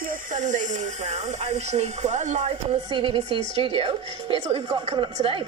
to your Sunday Newsround. I'm Shanequa, live from the CBBC studio. Here's what we've got coming up today.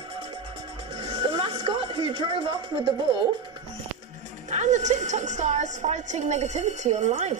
The mascot who drove off with the ball, and the TikTok stars fighting negativity online.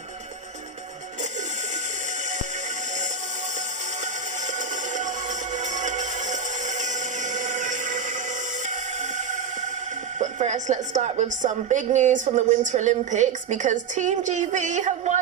But first, let's start with some big news from the Winter Olympics because Team GB have won.